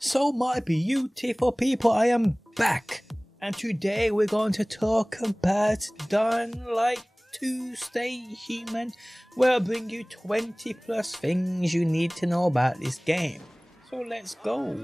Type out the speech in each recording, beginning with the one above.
So my beautiful people, I am back. And today we're going to talk about Dying Light 2 Stay Human, where I bring you 20 plus things you need to know about this game. So let's go.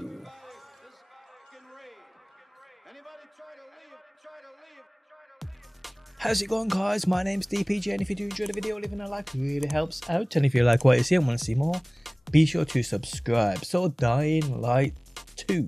How's it going guys? My name's DPJ and if you do enjoy the video, leaving a like really helps out. And if you like what you see and want to see more, be sure to subscribe. So Dying Light 2.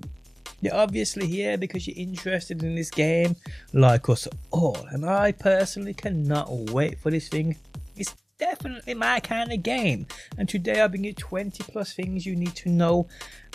You're obviously here because you're interested in this game like us all. And I personally cannot wait for this thing. It's definitely my kind of game. And today I'll bring you 20 plus things you need to know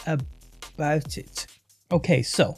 about it. Okay, so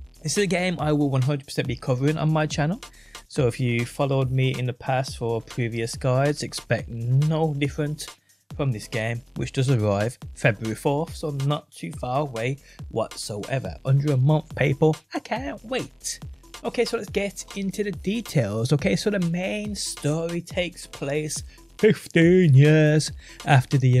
this is a game I will 100% be covering on my channel. So if you followed me in the past for previous guides, expect no different from this game, which does arrive February 4th, so not too far away whatsoever. Under a month, people. I can't wait. Okay, so let's get into the details. Okay, so the main story takes place 15 years after the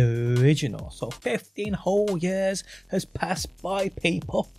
original. So 15 whole years has passed by, people.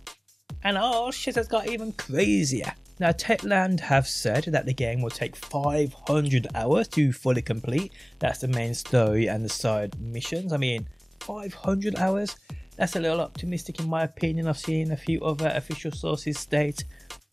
And oh shit has got even crazier. Now, Techland have said that the game will take 500 hours to fully complete. That's the main story and the side missions. I mean, 500 hours? That's a little optimistic in my opinion. I've seen a few other official sources state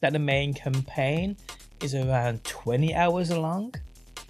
that the main campaign is around 20 hours long,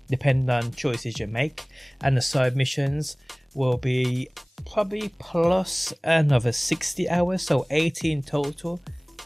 depending on choices you make, and the side missions will be probably plus another 60 hours, so 18 total,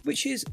which is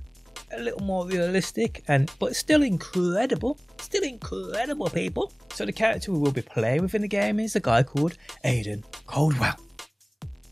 a little more realistic and but still incredible still incredible people. So the character we will be playing with in the game is a guy called Aiden Caldwell.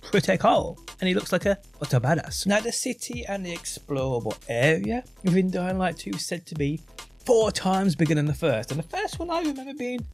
Pretty cool. And he looks like a utter badass. Now the city and the explorable area within Dying Light 2 is said to be four times bigger than the first. And the first one I remember being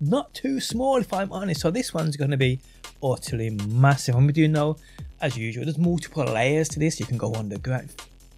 not too small if I'm honest. So this one's going to be utterly massive. And we do know as usual there's multiple layers to this. You can go underground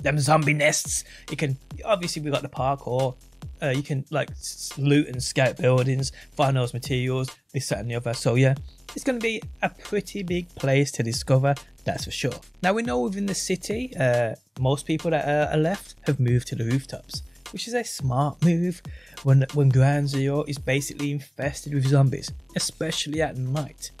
them zombie nests. You can obviously we got the parkour. Uh, you can like loot and scout buildings, find those materials, this, that, and the other. So yeah, it's going to be a pretty big place to discover. That's for sure. Now we know within the city, uh, most people that are left have moved to the rooftops, which is a smart move when when Ground Zero is basically infested with zombies, especially at night.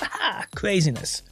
Ah, craziness.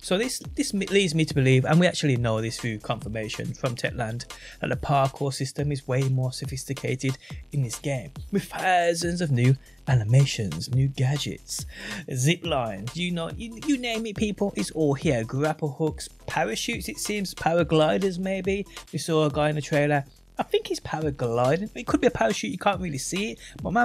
So this this leads me to believe, and we actually know this through confirmation from Techland, that the parkour system is way more sophisticated in this game, with thousands of new animations, new gadgets, zip lines, you know, you, you name it, people, it's all here. Grapple hooks, parachutes, it seems, paragliders, maybe. We saw a guy in the trailer I think he's paragliding. It could be a parachute, you can't really see it. But my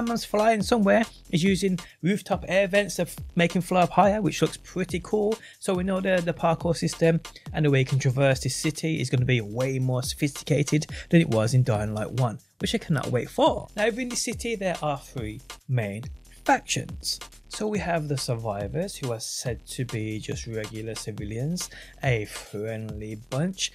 man's flying somewhere. He's using rooftop air vents to make him fly up higher, which looks pretty cool. So we know the, the parkour system and the way he can traverse this city is going to be way more sophisticated than it was in Dying Light 1, which I cannot wait for. Now, within the city, there are three main factions. So we have the survivors who are said to be just regular civilians, a friendly bunch,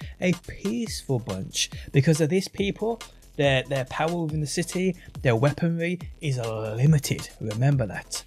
a peaceful bunch. Because of these people, their, their power within the city, their weaponry is limited. Remember that.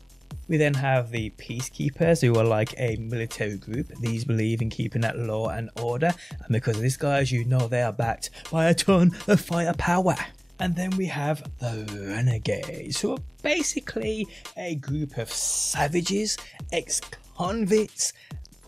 We then have the peacekeepers who are like a military group. These believe in keeping that law and order, and because of this, guys, you know they are backed by a ton of firepower. And then we have the Renegades, who are basically a group of savages, ex convicts,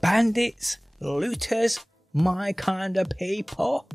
bandits, looters, my kind of people.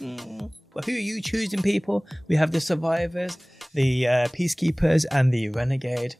Mm. Well, who are you choosing, people? We have the survivors, the uh, peacekeepers, and the renegade.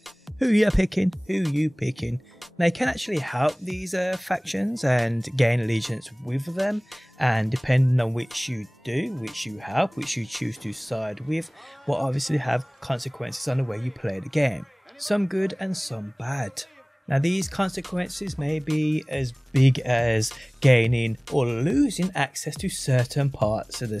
Who you picking? Who you picking? They can actually help these uh, factions and gain allegiance with them, and depending on which you do, which you help, which you choose to side with, will obviously have consequences on the way you play the game. Some good and some bad. Now, these consequences may be as big as gaining or losing access to certain parts of the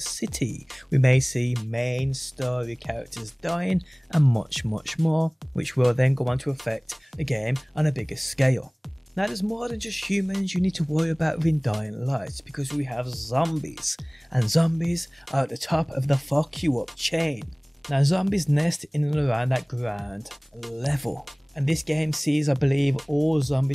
city. We may see main story characters dying and much, much more, which will then go on to affect the game on a bigger scale. Now, there's more than just humans you need to worry about within Dying Light because we have zombies, and zombies are at the top of the fuck you up chain. Now, zombies nest in and around that ground level and this game sees, I believe, all zombie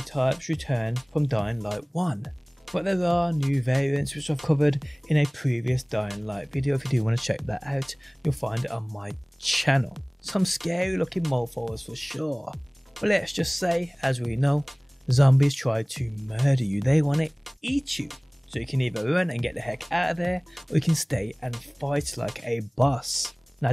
types return from Dying Light 1. but there are new variants which I've covered in a previous Dying Light video. If you do want to check that out, you'll find it on my channel. Some scary looking mofos for sure. But let's just say, as we know, zombies try to murder you. They want to eat you. So you can either run and get the heck out of there, or you can stay and fight like a boss. Now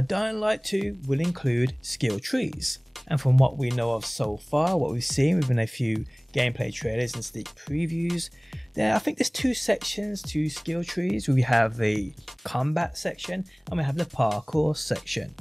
Dying Light 2 will include skill trees. And from what we know of so far, what we've seen within a few gameplay trailers and sneak previews, there I think there's two sections to skill trees. We have the combat section and we have the parkour section.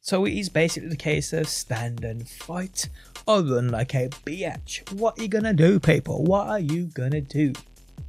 So it is basically the case of stand and fight or run like a biatch. What are you gonna do people? What are you gonna do?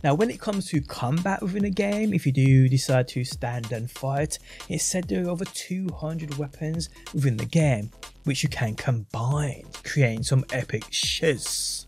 Now when it comes to combat within a game, if you do decide to stand and fight, it's said there are over 200 weapons within the game, which you can combine, creating some epic shiz.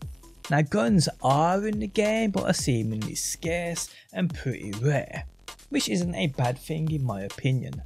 Now guns are in the game but are seemingly scarce and pretty rare, which isn't a bad thing in my opinion.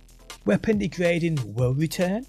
Weapon degrading will return,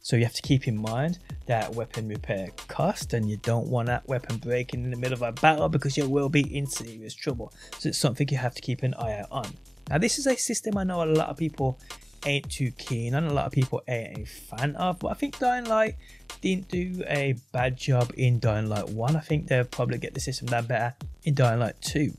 so you have to keep in mind that weapon repair cost and you don't want that weapon breaking in the middle of a battle because you will be in serious trouble. So it's something you have to keep an eye out on. Now this is a system I know a lot of people ain't too keen on, a lot of people ain't a fan of, but I think Dying Light didn't do a bad job in Dying Light 1. I think they'll probably get the system done better in Dying Light 2.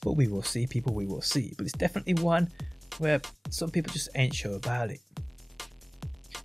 But we will see, people, we will see. But it's definitely one where some people just ain't sure about it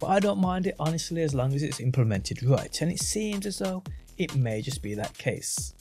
but I don't mind it honestly as long as it's implemented right, and it seems as though it may just be that case.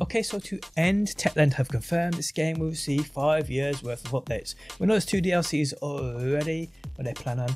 Okay, so to end, Techland have confirmed this game will receive 5 years worth of updates. We know there's 2 DLCs already, but they plan on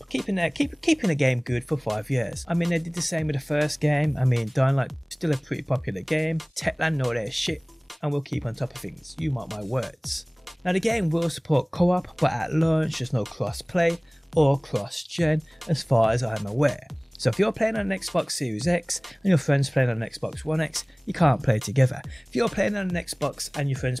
keeping their, keep, keeping the game good for 5 years. I mean, they did the same with the first game. I mean, Dying Light still a pretty popular game. Techland know their shit, and we'll keep on top of things. You mark my words. Now the game will support co-op, but at launch there's no cross-play or cross-gen as far as I'm aware. So if you're playing on an Xbox Series X and your friend's playing on an Xbox One X, you can't play together. If you're playing on an Xbox and your friend's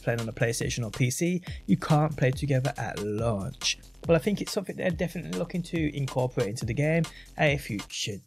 playing on a PlayStation or PC, you can't play together at launch. But I think it's something they're definitely looking to incorporate into the game at a future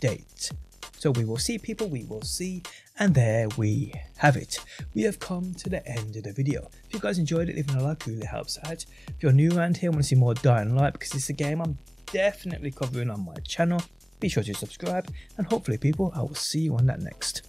date. So we will see people, we will see, and there we have it. We have come to the end of the video. If you guys enjoyed it, leaving a like really helps out. If you're new around here and want to see more Dying Light, because it's a game I'm definitely covering on my channel, be sure to subscribe, and hopefully people, I will see you on that next.